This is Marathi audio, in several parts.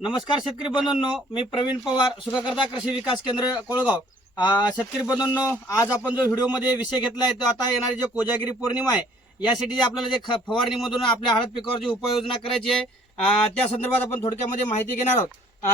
नमस्कार शेतकरी बंधूंनो मी प्रवीण पवार सुखकर्ता कृषी विकास केंद्र कोळगाव. शेतकरी बंधूंनो आज आपण जो व्हिडिओमध्ये विषय घेतला आहे तो आता येणारी जे कोजागिरी पौर्णिमा आहे यासाठी जे आपल्याला जे ख- फवारणीमधून आपल्या हळद पिकावर जी उपाययोजना करायची आहे त्या संदर्भात आपण थोडक्यामध्ये माहिती घेणार आहोत.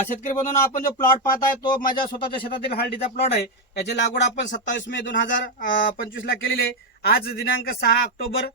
शेतकरी बंधूंनो आपण जो प्लॉट पाहत आहे तो माझ्या स्वतःच्या शेतातील हळदीचा प्लॉट आहे. याची लागवड आपण सत्तावीस मे दोन हजार पंचवीसला केलेली आहे. आज दिनांक सहा ऑक्टोबर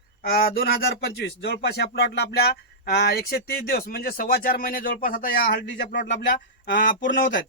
दोन हजार पंचवीस. जवळपास या प्लॉटला आपल्या एकशे तीस दिवस म्हणजे सव्वा चार महिने जवळपास आता या हळदीच्या प्लॉटला आपल्या पूर्ण होत आहेत.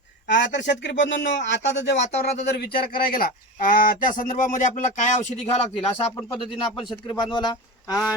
तर शेतकरी बंधूंनो आता जर वातावरणाचा जर विचार करायला गेला त्या संदर्भामध्ये आपल्याला काय औषधी घ्यावं लागतील असं आपण पद्धतीनं आपण शेतकरी बांधवाला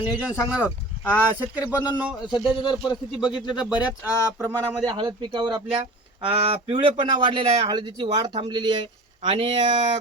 नियोजन सांगणार आहोत. शेतकरी बंधूंनो सध्याची जर परिस्थिती बघितली तर बऱ्याच प्रमाणामध्ये हळद पिकावर आपल्या पिवळेपणा वाढलेला आहे हळदीची वाढ थांबलेली आहे. आणि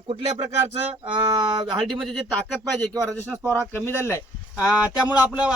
कुठल्या प्रकारचं हळदीमध्ये जे ताकद पाहिजे किंवा रजिस्टन्स पॉवर हा कमी झालेला आहे त्यामुळं आपलं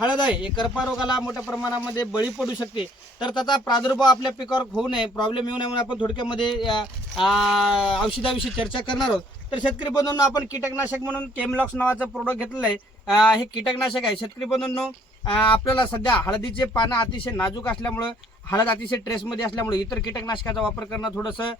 हळद आहे. हे करपा रोगाला मोठ्या प्रमाणामध्ये बळी पडू शकते. तर त्याचा प्रादुर्भाव आपल्या पिकावर होऊ नये प्रॉब्लेम येऊ नये म्हणून आपण थोडक्यामध्ये औषधाविषयी चर्चा करणार आहोत. तर शेतकरी बंधूंनो आपण कीटकनाशक म्हणून केमलॉक्स नावाचं प्रोडक्ट घेतलेलं आहे. हे कीटकनाशक आहे. शेतकरी बंधूंनो आपल्याला सध्या हळदीचे पानं अतिशय नाजूक असल्यामुळं हळद अतिशय ट्रेसमध्ये असल्यामुळे इतर कीटकनाशकाचा वापर करणं थोडंसं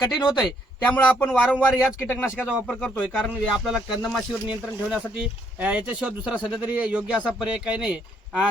कठीण होत आहे त्यामुळे आपण वारंवार याच कीटकनाशकाचा वापर करतोय. कारण आपल्याला कंदमाशीवर नियंत्रण ठेवण्यासाठी याच्याशिवाय दुसरा सध्या तरी योग्य असा पर्याय काही नाही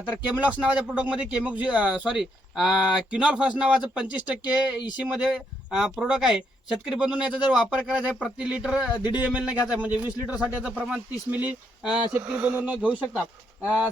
तर केमलॉक्स नावाच्या प्रोडक्टमध्ये केमोक्झी सॉरी क्युनॉलफॉस फर्स्ट नावाचं पंचवीस टक्के इशीमध्ये प्रोडक्ट आहे. शेतकरी बंधून याचा जर वापर करायचा आहे प्रति लिटर दीड एम एलने घ्यायचा आहे. म्हणजे वीस लिटरसाठी याचं प्रमाण तीस मिली शेतकरी बंधूंना घेऊ शकतात.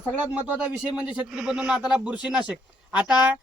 सगळ्यात महत्त्वाचा विषय म्हणजे शेतकरी बंधूंना आता बुरशीनाशक. आता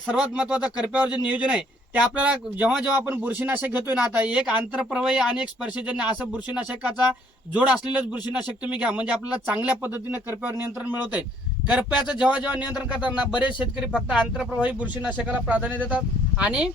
सर्वात महत्त्वाचं करप्यावर जे नियोजन आहे ते आपल्याला जेव्हा जेव्हा आपण बुरशीनाशक घेतोय ना आता एक आंतरप्रवाही आणि एक स्पर्शजन्य असं बुरशीनाशकाचा जोड असलेलंच बुरशीनाशक तुम्ही घ्या. म्हणजे आपल्याला चांगल्या पद्धतीने करप्यावर नियंत्रण मिळवता आहे करप्याचं जेव्हा जेव्हा नियंत्रण करताना बरेच शेतकरी फक्त आंतरप्रवाही बुरशीनाशकाला प्राधान्य देतात आणि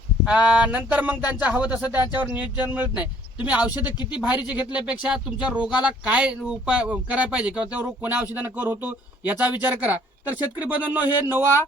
नंतर मग त्यांच्या हवं तसं त्याच्यावर नियोजन मिळत नाही. तुम्ही औषधं किती बाहेरचे घेतल्यापेक्षा तुमच्या रोगाला काय उपाय करायला पाहिजे किंवा तो रोग कोण्या औषधानं कर होतो याचा विचार करा. तर शेतकरी बंधूंनो हे नवा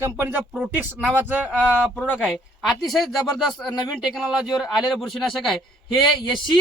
कंपनीचा प्रोटिक्स नावाचं प्रोडक्ट आहे. अतिशय जबरदस्त नवीन टेक्नॉलॉजीवर आलेलं बुरशीनाशक आहे. हे एसी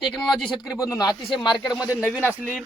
टेक्नॉलॉजी शेतकरी बंधूंनो अतिशय मार्केटमध्ये नवीन असलेली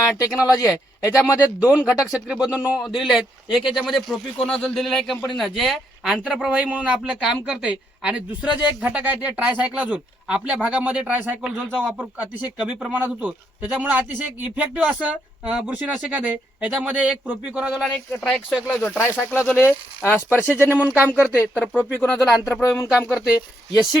टेक्नॉलॉजी आहे. याच्यामध्ये दोन घटक शेतकरी बंधूंनो दिलेले आहेत. एक याच्यामध्ये प्रोपिकोनाझोल दिलेलं आहे कंपनीनं जे आंतरप्रवाही म्हणून आपलं काम करते. आणि दुसरं जे एक घटक आहे ते ट्रायसायक्लाझोल आपल्या भागामध्ये ट्रायसायक्लोझोलचा वापर अतिशय कमी प्रमाणात होतो. त्याच्यामुळे अतिशय इफेक्टिव्ह असं अं, बुरशीनाशक आहे. याच्यामध्ये एक प्रोपिकोनाझोल आणि एक ट्रायसायक्लाझोल ट्रायसायक्लाझोल हे स्पर्शजन्य म्हणून काम करते तर प्रोपिकोनाझोल आंतरप्रवाही म्हणून काम करते. एससी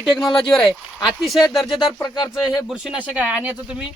टेक्नॉलॉजीवर आहे. अतिशय दर्जेदार प्रकारचं हे बुरशीनाशक आहे आणि याचा तुम्ही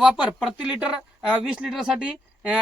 वापर प्रति लिटर वीस लिटरसाठी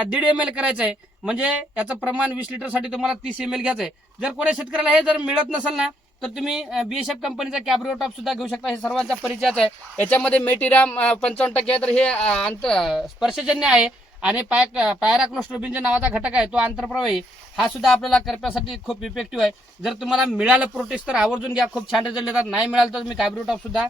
दीड एम एल करायचं आहे म्हणजे याचं प्रमाण वीस लिटरसाठी तुम्हाला तीस एम एल घ्यायचं आहे जर कोणा शेतकऱ्याला हे जर मिळत नसेल ना तर तुम्ही बीएसएफ कंपनीचा कॅब्रिओ टॉप सुद्धा घेऊ शकता. हे सर्वांचा परिचयाच आहे. याच्यामध्ये मेटीराम पंचावन्न टक्के आहे. तर हे अंत स्पर्शजन्य आहे. आणि पाय पायराक्लोस्ट्रोबिन नावाचा घटक आहे. तो आंतरप्रवाही. हा सुद्धा आपल्याला करप्यासाठी खूप इफेक्टिव्ह आहे. जर तुम्हाला मिळालं प्रोटीस तर आवर्जून घ्या. खूप छान रिझल्ट येतात. नाही मिळालं तर तुम्ही कॅब्रिओ टॉप सुद्धा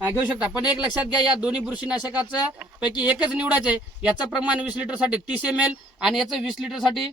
घेऊ शकता. पण एक लक्षात घ्या या दोन्ही बुरशीनाशकाचं पैकी एकच निवडायचं आहे याचं प्रमाण वीस लिटरसाठी तीस एम एल आणि याचं वीस लिटरसाठी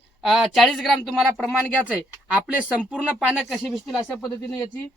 चाळीस ग्राम तुम्हाला प्रमाण घ्यायचं आहे आपले संपूर्ण पानं कशी भिजतील अशा पद्धतीने याची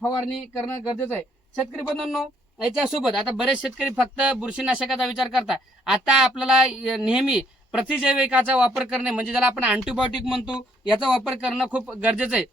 फवारणी करणं गरजेचं आहे. शेतकरी बंधूंनो याच्यासोबत आता बरेच शेतकरी फक्त बुरशीनाशकाचा विचार करतात. आता आपल्याला नेहमी प्रतिजैविकाचा वापर करणे म्हणजे ज्याला आपण अँटीबायोटिक म्हणतो याचा वापर करणं खूप गरजेचं आहे.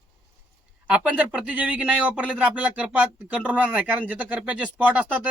आपण जर प्रतिजैविक नाही वापरले तर आपल्याला करपा कंट्रोल होणार नाही. कारण जिथं करप्याचे स्पॉट असतात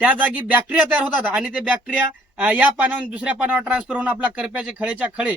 त्या जागी बॅक्टेरिया तयार होतात. आणि ते बॅक्टेरिया या पानावरून दुसऱ्या पानावर ट्रान्सफर होऊन आपल्या करप्याचे खळेच्या खळे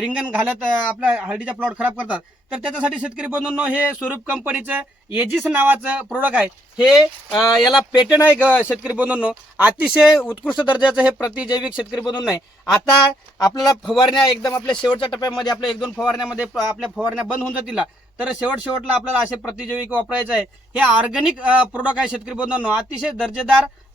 रिंगण घालत आपल्या हळदीचा प्लॉट खराब करतात. तर त्याच्यासाठी शेतकरी बंधूंनो हे स्वरूप कंपनीचं एजिस नावाचं प्रोडक्ट आहे. हे याला पेटंट आहे ग- शेतकरी बंधूंनो. अतिशय उत्कृष्ट दर्जाचं हे प्रतिजैविक शेतकरी बंधूंनो आहे आता आपल्याला फवारण्या एकदम आपल्या शेवटच्या टप्प्यामध्ये आपल्या एक दोन फवारण्यामध्ये आपल्या फवारण्या बंद होऊन जातील. तर शेवट शेवटला आपल्याला असे प्रतिजैविक वापरायचं आहे. हे ऑर्गॅनिक प्रोडक्ट आहे शेतकरी बंधूंनो. अतिशय दर्जेदार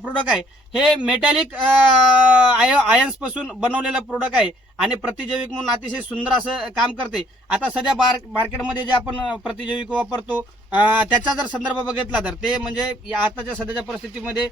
प्रोडक्ट आहे. हे मेटॅलिक आयन्सपासून बनवलेलं प्रोडक्ट आहे. आणि प्रतिजैविक म्हणून अतिशय सुंदर असं काम करते. आता सध्या बार मार्केटमध्ये जे आपण प्रतिजैविक वापरतो त्याचा जर संदर्भ बघितला तर ते म्हणजे या आताच्या सध्याच्या परिस्थितीमध्ये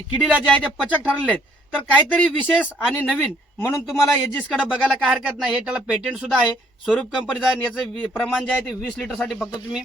किडीला जे आहे ते पचक ठरलेले आहेत. तर काहीतरी विशेष आणि नवीन म्हणून तुम्हाला एजीसकडे बघायला काय हरकत नाही. हे त्याला पेटेंट सुद्धा आहे. स्वरूप कंपनीचा याचं वि- प्रमाण जे आहे ते वीस लिटरसाठी फक्त तुम्ही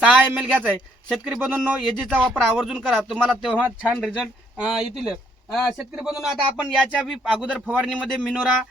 सहा एम एल घ्यायचं आहे. शेतकरी बंधूंनो एजीचा वापर आवर्जून करा. तुम्हाला तेव्हा छान रिझल्ट येतील. शेतकरी बंधूंनो आता आपण याच्या बी अगोदर फवारणीमध्ये मिनोरा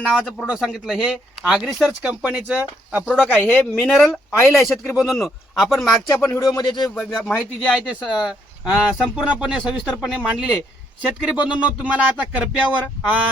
नावाचं प्रोडक्ट सांगितलं. हे आग्रिसर्च कंपनीचं प्रोडक्ट आहे. हे मिनरल ऑइल आहे शेतकरी बंधूंनो. आपण मागच्या पण व्हिडिओमध्ये जे माहिती जी आहे ते स- संपूर्णपणे सविस्तरपणे मांडलेली आहे. शेतकरी बंधूंनो तुम्हाला आता करप्यावर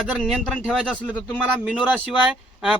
जर नियंत्रण ठेवायचं असलं तर तुम्हाला मिनोरा शिवाय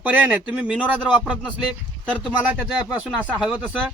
पर्याय नाही. तुम्ही मिनोरा जर वापरत नसले तर तुम्हाला त्याच्यापासून असं हवं तसं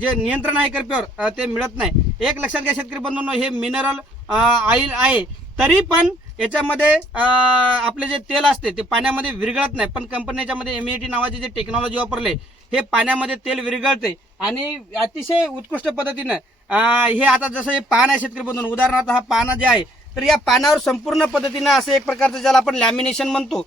जे नियंत्रण आहे करप्यावर ते मिळत नाही. एक लक्षात घ्या शेतकरी बंधूंनो हे मिनरल ऑइल आहे. तरी पण याच्यामध्ये आपले जे तेल असते ते पाण्यामध्ये विरघळत नाही. पण कंपनी याच्यामध्ये एमएटी नावाची जे टेक्नॉलॉजी वापरले हे पाण्यामध्ये तेल विरघळते. आणि अतिशय उत्कृष्ट पद्धतीनं हे आता जसं हे पान आहे शेतकरी बंधून उदाहरणार्थ हा पाना जे आहे तर या पानावर संपूर्ण पद्धतीनं असं एक प्रकारचं ज्याला आपण लॅमिनेशन म्हणतो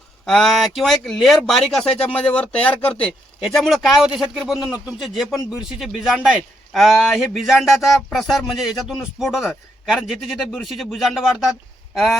किंवा एक लेअर बारीक असं याच्यामध्ये वर तयार करते. याच्यामुळे काय होते शेतकरी बंधूंनो तुमचे जे पण बुरशीचे बिजांड आहेत हे बिजांडाचा प्रसार म्हणजे याच्यातून स्फोट होतात. कारण जिथे जिथे बुरशीचे बिजांड वाढतात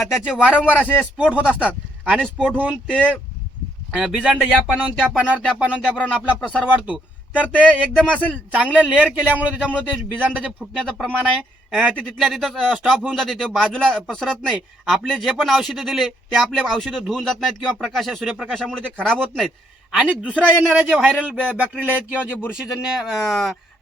त्याचे वारंवार असे स्फोट होत असतात. आणि स्फोट होऊन ते बिजांड या पानावरून त्या पानावर त्या पानावरून त्याप्रमाणे आपला प्रसार वाढतो. तर ते एकदम असं चांगले लेअर केल्यामुळे त्याच्यामुळे ते बिजांड जे फुटण्याचं प्रमाण आहे ते तिथल्या तिथं स्टॉप होऊन जाते. ते बाजूला पसरत नाही. आपले जे पण औषधं दिले ते आपले औषधं धुवून जात नाहीत किंवा प्रकाश सूर्यप्रकाशामुळे ते खराब होत नाहीत. आणि दुसरा येणारे जे व्हायरल बॅक्टेरिया आहेत किंवा जे बुरशीजन्य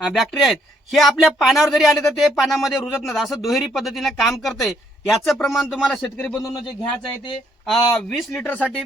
बॅक्टेरिया आहेत हे आपल्या पानावर जरी आले तर ते पानामध्ये रुजत नाहीत. असं दुहेरी पद्धतीनं काम करते याचं प्रमाण तुम्हाला शेतकरी बंधूंना जे घ्यायचं आहे ते वीस लिटरसाठी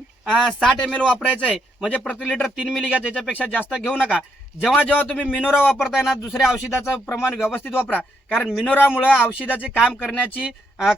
साठ एम एल वापरायचं आहे म्हणजे प्रति लिटर तीन मिली घ्या त्याच्यापेक्षा जास्त घेऊ नका. जेव्हा जेव्हा तुम्ही मिनोरा वापरताय ना दुसऱ्या औषधाचं प्रमाण व्यवस्थित वापरा. कारण मिनोरामुळे औषधाचे काम करण्याची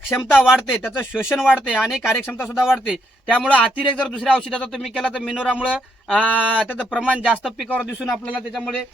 क्षमता वाढते त्याचं शोषण वाढते आणि कार्यक्षमता सुद्धा वाढते. त्यामुळे अतिरेक जर दुसऱ्या औषधाचा तुम्ही केला तर मिनोरामुळे त्याचं प्रमाण जास्त पिकावर दिसून आपल्याला त्याच्यामुळे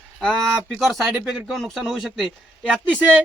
पिकावर साईड इफेक्ट किंवा नुकसान होऊ शकते. अतिशय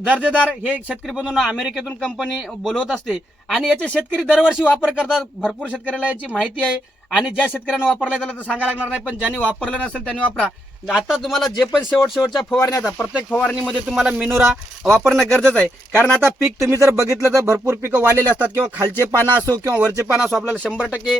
दर्जेदार हे शेतकरी बंधूंना अमेरिकेतून कंपनी बोलवत असते. आणि याचे शेतकरी दरवर्षी वापर करतात भरपूर शेतकऱ्याला याची माहिती आहे. आणि ज्या शेतकऱ्यांना वापरलाय त्याला तर सांगायला लागणार नाही पण ज्यांनी वापरलं नसेल त्यांनी वापरा. आता तुम्हाला जे पण शेवट शेवटच्या फवारणी आता प्रत्येक फवारणीमध्ये तुम्हाला मिनोरा वापरणं गरजेचं आहे. कारण आता पीक तुम्ही जर बघितलं तर भरपूर पिकं वाढलेले असतात किंवा खालचे पानं असो किंवा वरचे पानं असो आपल्याला शंभर टक्के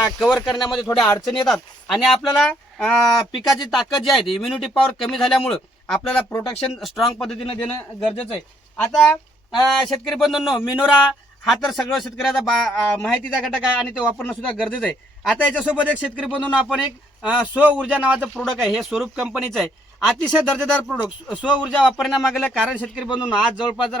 कव्हर करण्यामध्ये थोड्या अडचणी येतात. आणि आपल्याला पिकाची ताकद जी आहे ती इम्युनिटी पॉवर कमी झाल्यामुळं आपल्याला प्रोटेक्शन स्ट्रॉंग पद्धतीनं देणं गरजेचं आहे. आता शेतकरी बंधूंनो मिनोरा हा तर सगळं शेतकऱ्याचा बा- माहितीचा घटक आहे आणि ते वापरणं सुद्धा गरजेचं आहे. आता याच्यासोबत एक शेतकरी बंधूंनो आपण एक अं, स्व ऊर्जा नावाचं प्रोडक्ट आहे. हे स्वरूप कंपनीचं आहे. अतिशय दर्जेदार प्रोडक्ट स्व ऊर्जा वापरण्यामागलं कारण शेतकरी बनवून आज जवळपास जर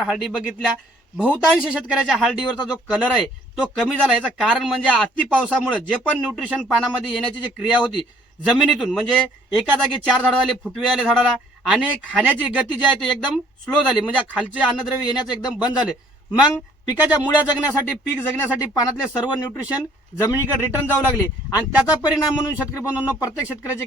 हळदी बघितल्या बहुतांश शेतकऱ्याच्या हळदीवरचा जो कलर आहे तो कमी झाला. याचं कारण म्हणजे अति पावसामुळे जे पण न्यूट्रिशन पानामध्ये येण्याची जी क्रिया होती जमिनीतून म्हणजे एका जागी चार झाडं झाली फुटवे आले झाडाला आणि खाण्याची गती जी आहे ती एकदम स्लो झाली. म्हणजे खालचे अन्नद्रव्य येण्याचं एकदम बंद झाले. मग पिकाच्या मुळ्या जगण्यासाठी पीक जगण्यासाठी पानातले सर्व न्यूट्रिशन जमिनीकडे रिटर्न जाऊ लागले. आणि त्याचा परिणाम म्हणून शेतकरी बंधूंना प्रत्येक शेतकऱ्याची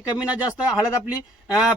कमी ना जास्त हळद आपली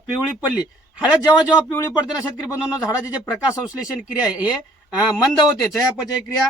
पिवळी पडली. हळद जेव्हा जेव्हा पिवळी पडते ना शेतकरी बंधूंनो झाडाची जे प्रकाश संश्लेषण क्रिया आहे हे मंद होते. चयापचय क्रिया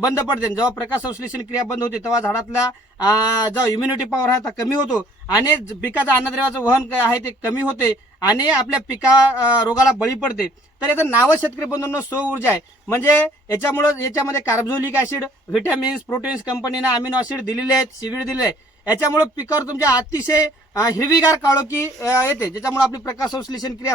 बंद पडते. जेव्हा प्रकाश संश्लेषण क्रिया बंद होते तेव्हा झाडातला जो इम्युनिटी पॉवर आहे कमी होतो. आणि ज- पिकाचं अन्नद्रव्याचं वहन आहे ते कमी होते आणि आपल्या पिका रोगाला बळी पडते. तर याचं नावच शेतकरी बंधूंनो सो ऊर्जा आहे. म्हणजे याच्यामुळं याच्यामध्ये कार्बोलिक ऍसिड व्हिटॅमिन्स प्रोटीन्स कंपनीनं अमिनो ऍसिड दिलेले आहेत शिवीड दिले आहे याच्यामुळे पिकावर तुमच्या अतिशय हिरवीगार काळोखी येते. ज्याच्यामुळे आपली प्रकाश संश्लेषण क्रिया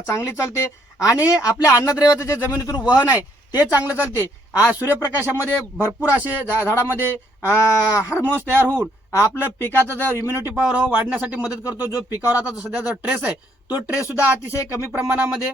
चांगली चालते आणि आपल्या अन्नद्रव्याचं जे जमिनीतून वहन आहे ते चांगलं चालते. सूर्यप्रकाशामध्ये भरपूर असे झा- झाडामध्ये हार्मोन्स तयार होऊन आपलं पिकाचा जो इम्युनिटी पॉवर हो वाढण्यासाठी मदत करतो जो पिकावर आता सध्या जो ट्रेस आहे तो ट्रेस सुद्धा अतिशय कमी प्रमाणामध्ये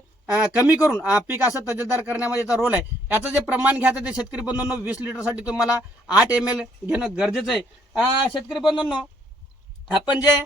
कमी करून पीक असं तजेदार करण्यामध्ये याचा रोल आहे. याचं जे प्रमाण घ्यायचं ते शेतकरी बंधूंनो वीस लिटरसाठी तुम्हाला आठ एम एल घेणं गरजेचं आहे. शेतकरी बंधूंनो आपण जे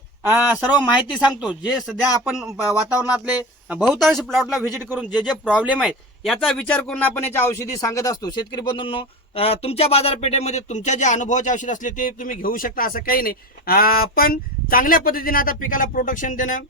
सर्व माहिती सांगतो जे सध्या आपण वातावरणातले बहुतांश प्लॉटला व्हिजिट करून जे जे प्रॉब्लेम आहेत याचा विचार करून आपण याच्या औषधी सांगत असतो. शेतकरी बंधूंनो तुमच्या बाजारपेठेमध्ये तुमच्या जे अनुभवाचे औषध असले ते तुम्ही घेऊ शकता असं काही नाही. पण चांगल्या पद्धतीने आता पिकाला प्रोटेक्शन देणं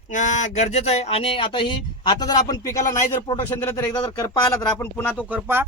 गरजेचं आहे. आणि आता ही आता जर आपण पिकाला नाही जर प्रोटेक्शन दिलं तर एकदा जर करपा आला तर आपण पुन्हा तो करपा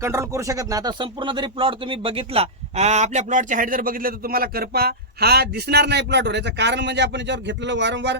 कंट्रोल करू शकत नाही. आता संपूर्ण जरी प्लॉट तुम्ही बघितला आपल्या प्लॉटची हाईट जर बघितलं तर तुम्हाला करपा हा दिसणार नाही प्लॉटवर याचं कारण म्हणजे आपण याच्यावर घेतलेलं वारंवार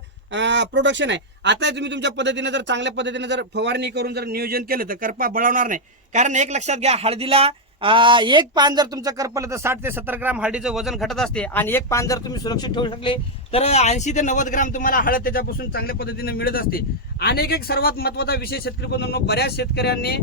प्रोडक्शन आहे. आता तुम्ही तुमच्या पद्धतीने जर चांगल्या पद्धतीने जर फवारणी करून जर नियोजन केलं तर करपा बळवणार नाही. कारण एक लक्षात घ्या हळदीला आ, एक पान जर तुमचं करपलं तर साठ ते सत्तर ग्राम हळदीचं वजन घटत असते आणि एक पान जर तुम्ही सुरक्षित ठेवू शकले तर ऐंशी ते नव्वद ग्राम तुम्हाला हळद त्याच्यापासून चांगल्या पद्धतीने मिळत असते. आणि एक एक सर्वात महत्त्वाचा विषय शेतकरी बंधूंनो बऱ्याच शेतकऱ्यांनी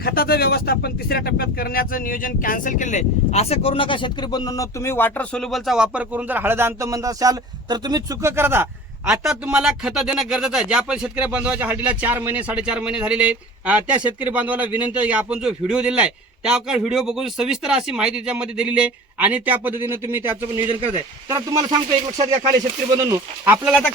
खताचं व्यवस्थापन तिसऱ्या टप्प्यात करण्याचं नियोजन कॅन्सल केलंय. असं करू नका शेतकरी बंधूंनो तुम्ही वॉटर सोल्युबलचा वापर करून जर हळद आणतो म्हणत असाल तर तुम्ही चुक करता. आता तुम्हाला खतं देणं गरजेचं आहे. ज्या पण शेतकरी बांधवाच्या हळदीला चार महिने साडेचार महिने झालेले आहेत त्या शेतकरी बांधवाला विनंती आहे आपण जो व्हिडिओ दिला आहे त्या व्हिडिओ बघून सविस्तर अशी माहिती त्यामध्ये दिलेली आहे आणि त्या पद्धतीने तुम्ही त्याचं पण नियोजन करत आहे तर तुम्हाला सांगतो एक लक्षात घ्या खाली शेतकरी बंधूंनो आपल्याला आता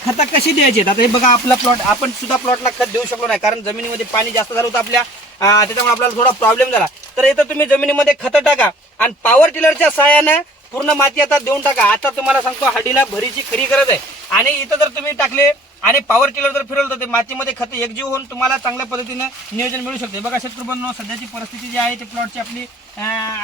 खतं कशी द्यायची आता हे बघा आपला प्लॉट आपण सुद्धा प्लॉटला खत देऊ शकलो नाही कारण जमिनीमध्ये पाणी जास्त झालं होतं आपल्या त्याच्यामुळे आपल्याला थोडा प्रॉब्लेम झाला. तर इथं तुम्ही जमिनीमध्ये खतं टाका आणि पॉवर टिलरच्या सहाय्यानं पूर्ण माती आता देऊन टाका. आता तुम्हाला सांगतो हडीला भरीची खरी गरज आहे. आणि इथं जर तुम्ही टाकले आणि पॉवर टिलर जर फिरवलं तर ते मातीमध्ये खत एकजीव होऊन तुम्हाला चांगल्या पद्धतीनं नियोजन मिळू शकते. बघा शेतकरी बंधू सध्याची परिस्थिती जी आहे ती प्लॉटची आपली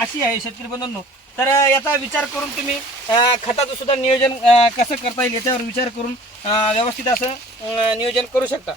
अशी आहे शेतकरी बंधूंनो. तर याचा विचार करून तुम्ही खताचं सुद्धा नियोजन कसं करता येईल याच्यावर विचार करून व्यवस्थित असं नियोजन करू शकता.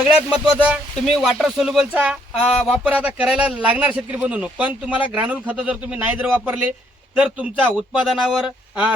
सगळ्यात महत्त्वाचा तुम्ही वॉटर सोल्युबलचा वापर आता करायला लागणार शेतकरी बंधूंनो. पण तुम्हाला ग्रॅन्युल खतं जर तुम्ही नाही जर वापरले तर तुमचा उत्पादनावर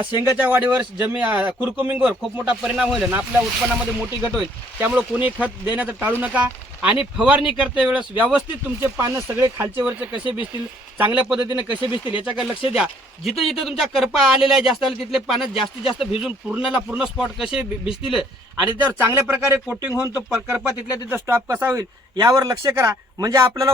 शेंगाच्या वाढीवर जमी कुरकुमिंगवर खूप मोठा परिणाम होईल आणि आपल्या उत्पन्नामध्ये मोठी घट होईल. त्यामुळे कोणी खत देण्याचं टाळू नका आणि फवारणी करते वेळेस व्यवस्थित तुमचे पानं सगळे खालचे वरचे कसे भिजतील चांगल्या पद्धतीने कसे भिजतील याच्याकडे लक्ष द्या. जिथे जिथे तुमच्या करपा आलेल्या आहे जास्त आले तिथले पानं जास्तीत जास्त भिजून पूर्णला पूर्ण स्पॉट कसे भिजतील आणि त्यावर चांगल्या प्रकारे कोटिंग होऊन तो करपा तिथल्या तिथं स्टॉप कसा होईल यावर लक्ष करा. म्हणजे आपल्याला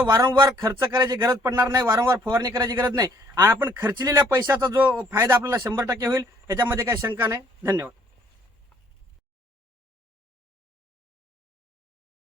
वारंवार खर्च करायची गरज पडणार नाही वारंवार फवारणी करायची गरज नाही. आणि आपण खर्चलेल्या पैशाचा जो फायदा आपल्याला शंभर टक्के होईल याच्यामध्ये काही शंका नाही. धन्यवाद.